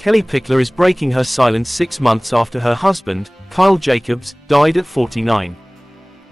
Kellie Pickler is breaking her silence six months after her husband, Kyle Jacobs, died at 49.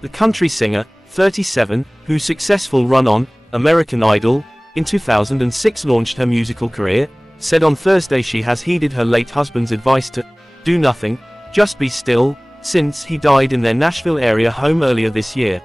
The country singer, 37, whose successful run on American Idol in 2006 launched her musical career, said on Thursday she has heeded her late husband's advice to do nothing, just be still, since he died in their Nashville area home earlier this year.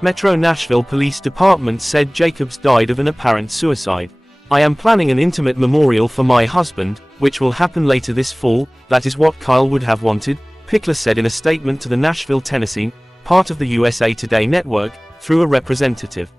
Metro Nashville Police Department said Jacobs died of an apparent suicide. I am planning an intimate memorial for my husband, which will happen later this fall, that is what Kyle would have wanted, Pickler said in a statement to the Nashville Tennessean, part of the USA Today network, through a representative.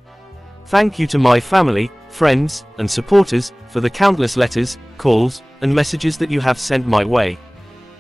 Thank you to my family, friends, and supporters, for the countless letters, calls, and messages that you have sent my way.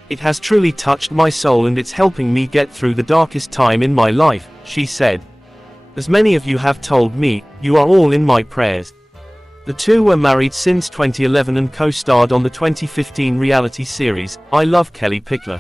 It has truly touched my soul and it's helping me get through the darkest time in my life, she said. As many of you have told me, you are all in my prayers. The two were married since 2011 and co-starred on the 2015 reality series, I Love Kellie Pickler.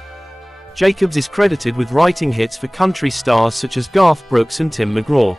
Jacobs is credited with writing hits for country stars such as Garth Brooks and Tim McGraw.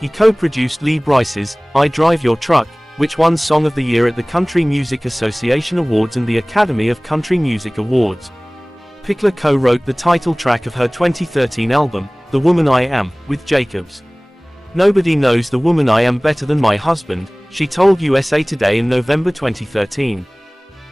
He co-produced Lee Brice's, I Drive Your Truck, which won Song of the Year at the Country Music Association Awards and the Academy of Country Music Awards. Pickler co-wrote the title track of her 2013 album, The Woman I Am, with Jacobs. Nobody knows the woman I am better than my husband, she told USA Today in November 2013.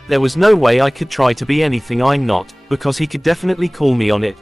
There was no way I could try to be anything I'm not, because he could definitely call me on it,